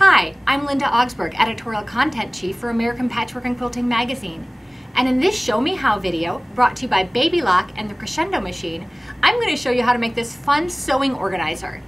Hi, I'm Linda Augsburg, Editorial Content Chief for American Patchwork and Quilting Magazine. And in this Show Me How video, brought to you by Baby Lock and the Crescendo Machine, I'm going to show you how to make this fun sewing organizer.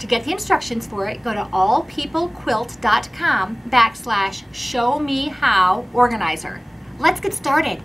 To get the instructions for it, go to allpeoplequilt.com backslash show me how organizer. Let's get started.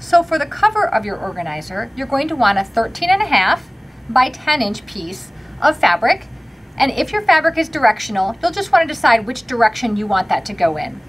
So for the cover of your organizer, you're going to want a 13 and a half by 10 inch piece of fabric and if your fabric is directional, you'll just want to decide which direction you want that to go in.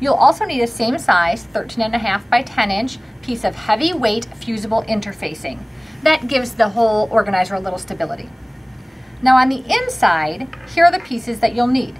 You'll also need a same size, 13 and a half by 10 inch piece of heavy weight fusible interfacing. That gives the whole organizer a little stability. Now on the inside, here are the pieces that you'll need.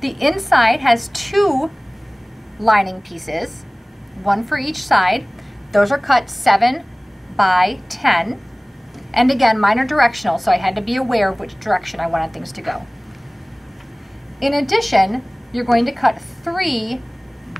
The inside has two lining pieces, one for each side. Those are cut seven by 10. And again, mine are directional, so I had to be aware of which direction I wanted things to go. In addition, you're going to cut three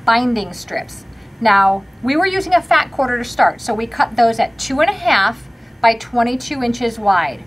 binding strips. Now, we were using a fat quarter to start, so we cut those at two and a half by 22 inches wide.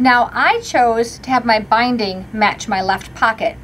Now, I chose to have my binding match my left pocket,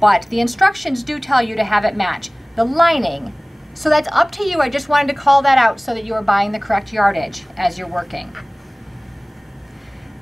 but the instructions do tell you to have it match the lining. So that's up to you. I just wanted to call that out so that you are buying the correct yardage as you're working.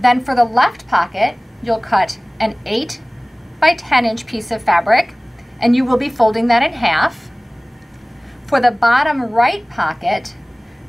Then for the left pocket, you'll cut an 8 by 10 inch piece of fabric and you will be folding that in half. For the bottom right pocket,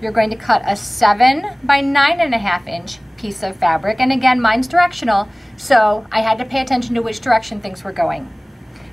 you're going to cut a 7 by 9.5 inch piece of fabric. And again, mine's directional, so I had to pay attention to which direction things were going.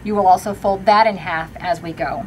You will also fold that in half as we go.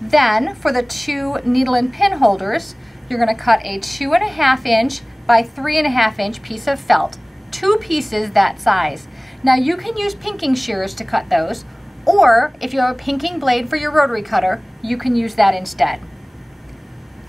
Then for the two needle and pin holders, you're going to cut a 2.5 inch by three and a half inch piece of felt, two pieces that size. Now you can use pinking shears to cut those, or if you have a pinking blade for your rotary cutter, you can use that instead.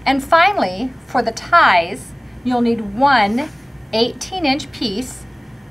And finally, for the ties, you'll need one 18 inch piece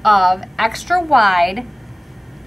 of extra wide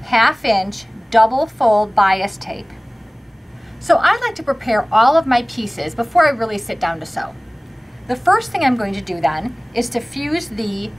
half inch double fold bias tape. So I like to prepare all of my pieces before I really sit down to sew. The first thing I'm going to do then is to fuse the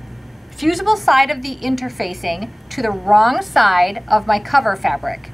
fusible side of the interfacing to the wrong side of my cover fabric.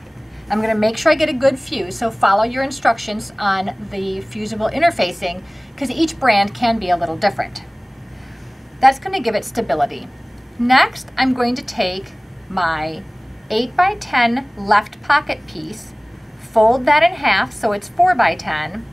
I'm going to make sure I get a good fuse, so follow your instructions on the fusible interfacing because each brand can be a little different. That's going to give it stability. Next, I'm going to take my 8 by 10 left pocket piece, fold that in half so it's 4 by 10,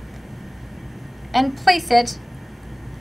and place it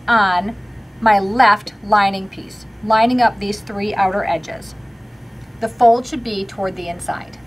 on my left lining piece, lining up these three outer edges. The fold should be toward the inside.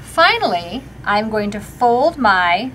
Finally, I'm going to fold my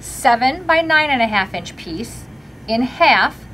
seven by nine and a half inch piece in half.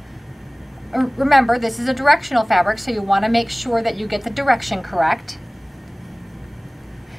Remember, this is a directional fabric, so you want to make sure that you get the direction correct.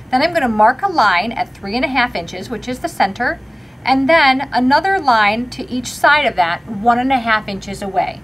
Then I'm going to mark a line at three and a half inches, which is the center, and then another line to each side of that one and a half inches away.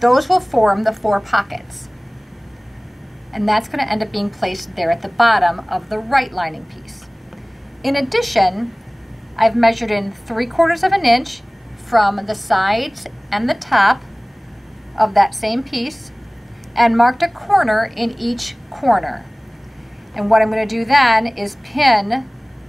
Those will form the four pockets. And that's going to end up being placed there at the bottom of the right lining piece. In addition, I've measured in three quarters of an inch from the sides and the top of that same piece and marked a corner in each corner. And what I'm going to do then is pin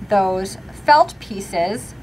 those felt pieces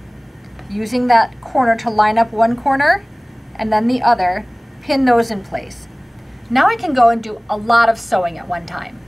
using that corner to line up one corner and then the other, pin those in place. Now I can go and do a lot of sewing at one time.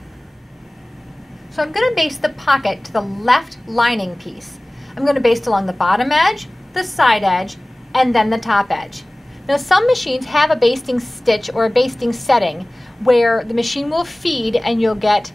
So I'm going to baste the pocket to the left lining piece. I'm going to baste along the bottom edge, the side edge, and then the top edge. Now some machines have a basting stitch or a basting setting where the machine will feed and you'll get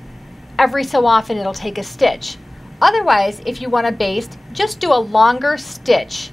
every so often it'll take a stitch. Otherwise, if you want to baste, just do a longer stitch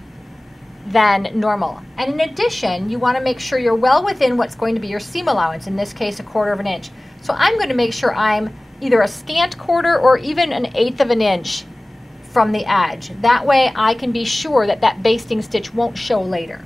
than normal. And in addition, you want to make sure you're well within what's going to be your seam allowance, in this case, a quarter of an inch. So I'm going to make sure I'm either a scant quarter or even an eighth of an inch from the edge. That way I can be sure that that basting stitch won't show later.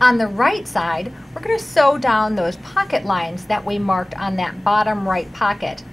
On the right side, we're going to sew down those pocket lines that we marked on that bottom right pocket.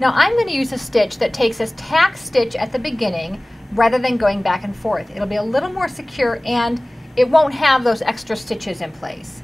Now I'm going to use a stitch that takes a tack stitch at the beginning rather than going back and forth. It'll be a little more secure and it won't have those extra stitches in place.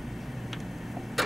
So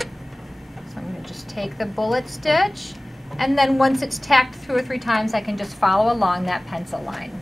I'm going to just take the bullet stitch and then once it's tacked two or three times, I can just follow along that pencil line.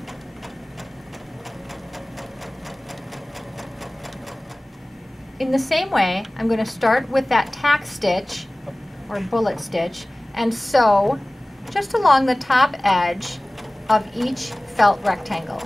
In the same way, I'm going to start with that tack stitch or bullet stitch and sew just along the top edge of each felt rectangle.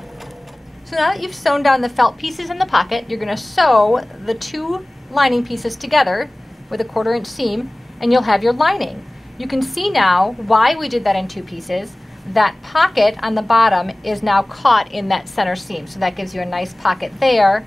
So now that you've sewn down the felt pieces in the pocket, you're going to sew the two lining pieces together with a quarter inch seam and you'll have your lining. You can see now why we did that in two pieces. That pocket on the bottom is now caught in that center seam. So that gives you a nice pocket there.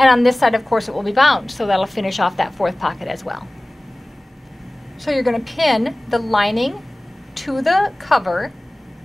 And on this side, of course, it will be bound. So that'll finish off that fourth pocket as well. So you're going to pin the lining to the cover,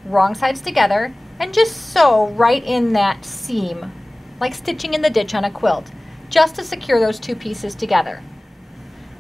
wrong sides together, and just sew right in that seam, like stitching in the ditch on a quilt, just to secure those two pieces together.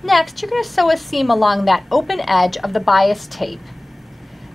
Next, you're going to sew a seam along that open edge of the bias tape.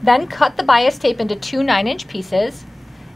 Then cut the bias tape into two 9-inch pieces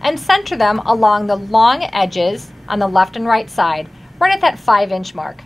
and center them along the long edges on the left and right side, right at that 5-inch mark.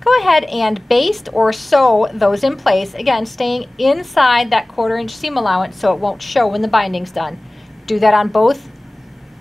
Go ahead and baste or sew those in place, again staying inside that quarter inch seam allowance so it won't show when the binding's done. Do that on both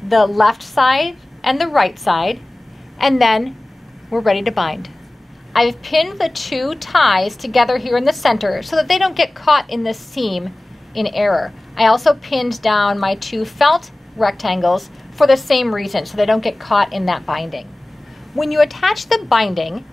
the left side and the right side, and then we're ready to bind. I've pinned the two ties together here in the center so that they don't get caught in the seam in error. I also pinned down my two felt rectangles for the same reason, so they don't get caught in that binding. When you attach the binding,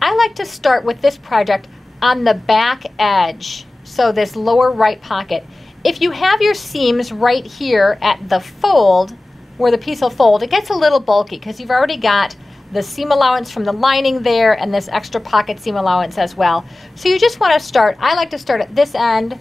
I like to start with this project on the back edge, so this lower right pocket. If you have your seams right here at the fold, where the piece will fold, it gets a little bulky because you've already got the seam allowance from the lining there and this extra pocket seam allowance as well. So you just want to start, I like to start at this end,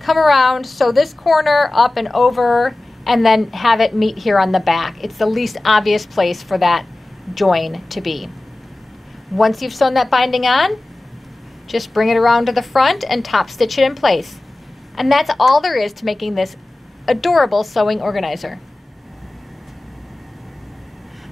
come around, sew this corner up and over, and then have it meet here on the back. It's the least obvious place for that join to be. Once you've sewn that binding on, just bring it around to the front and top stitch it in place. And that's all there is to making this adorable sewing organizer.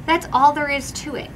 That's all there is to it.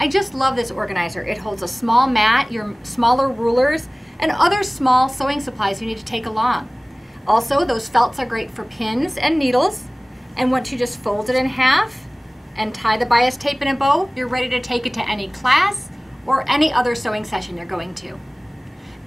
I just love this organizer. It holds a small mat, your smaller rulers, and other small sewing supplies you need to take along. Also, those felts are great for pins and needles. And once you just fold it in half and tie the bias tape in a bow, you're ready to take it to any class or any other sewing session you're going to.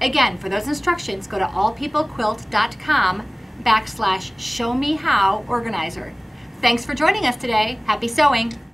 Again, for those instructions, go to allpeoplequilt.com backslash show me how organizer. Thanks for joining us today. Happy sewing!